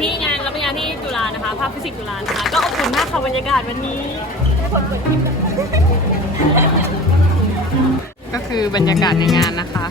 ที่งานรับปริญญาที่จุฬานะคะ ภาคฟิสิกส์จุฬานะคะ ก็อบอุ่นมากค่ะบรรยากาศวันนี้ให้คนเปิดคลิปก็คือบรรยากาศในงานนะคะ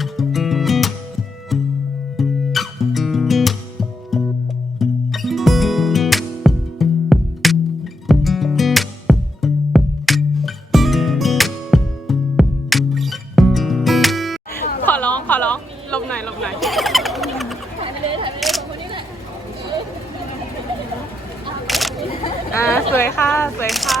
สวยค่ะ สวยค่ะ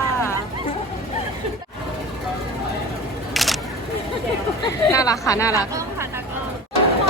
น่ารักค่ะ น่ารัก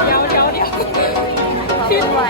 เดี๋ยวเดี๋ยวเดี๋ยว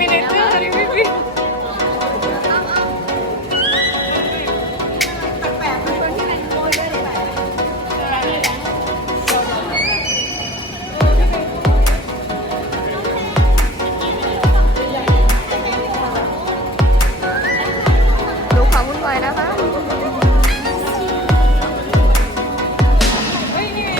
มีในเสื้อดิพี่พี่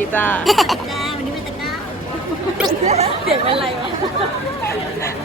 พี่ เสียงเป็นไรวะ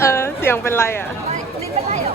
เออ เสียงเป็นไรอะลิ้นเป็นไรเหรอ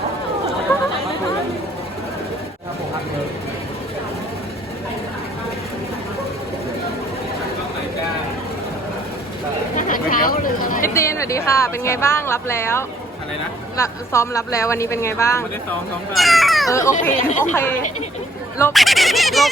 พี่ตีนสวัสดีค่ะ เป็นไงบ้างรับแล้วอะไรนะละซ้อมรับแล้ววันนี้เป็นไงบ้างไม่ได้ซ้อมซ้อมกันเออโอเคโอเคลบลบ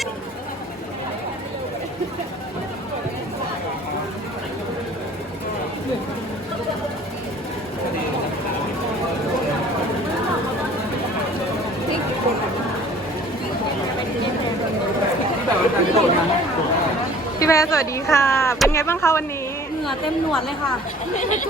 พี่แพรสวัสดีค่ะ เป็นไงบ้างคะวันนี้ เหงื่อเต็มหนวดเลยค่ะ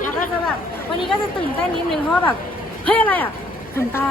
แล้วก็จะแบบ วันนี้ก็จะตื่นเต้นนิดนึงเพราะว่าแบบ เฮ้ยอะไรอะขนตา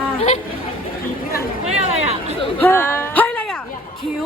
ไม่อะไรอะ เฮ้ยเฮ้ยอะไรอะ คิ้ว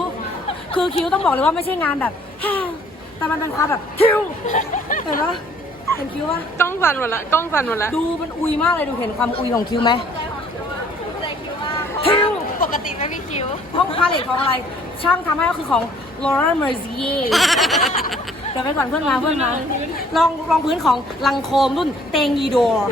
คือคิ้วต้องบอกเลยว่าไม่ใช่งานแบบฮ่าแต่มันเป็นความแบบคิ้ว เห็นปะเห็นคิ้วปะกล้องสั่นหมดละ กล้องสั่นหมดละ ดูมันอุยมากเลยดูเห็นความอุยของคิ้วไหมคิ้ว ปกติไม่มีคิ้วห้องพาเลทของอะไร ช่างทำให้ก็คือของ Laura Mercier เดี๋ยวไปก่อนเพื่อนมาเพื่อนมาลองลองพื้นของลังโคมรุ่นเตงยีโดร์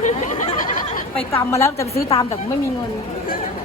ไปตามมาแล้วจะไปซื้อตามแต่ไม่มีเงิน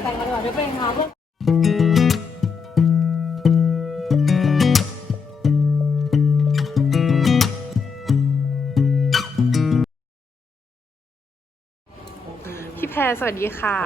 แต่งมาดีกว่าเดี๋ยวไปหาเพื่อนพี่แพรสวัสดีค่ะ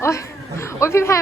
โอ๊ยโอ๊ยพี่แพร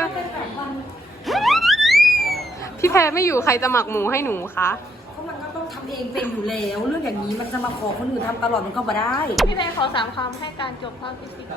พี่แพรไม่อยู่ใครจะหมักหมูให้หนูคะเพราะมันก็ต้องทำเองเป็นอยู่แล้ว เรื่องอย่างนี้มันจะมาขอคนอื่นทำตลอดมันก็มาได้พี่แพรขอสามคำให้การจบภาคฟิสิกส์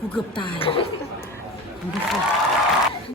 กูเกือบตาย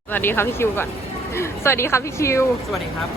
สวัสดีครับพี่คิวก่อน สวัสดีครับพี่คิว สวัสดีครับ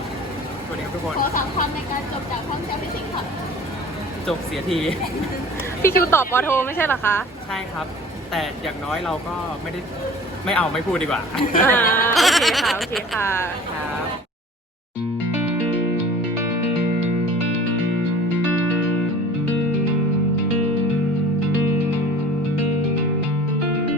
สวัสดีครับทุกคน ขอสามคำในการจบจากห้องแชร์ฟิสิกส์ค่ะจบเสียที พี่คิวตอบปอโทไม่ใช่เหรอคะ ใช่ครับ แต่อย่างน้อยเราก็ไม่ได้ไม่เอาไม่พูดดีกว่า อ่าโอเคค่ะ โอเคค่ะ ครับ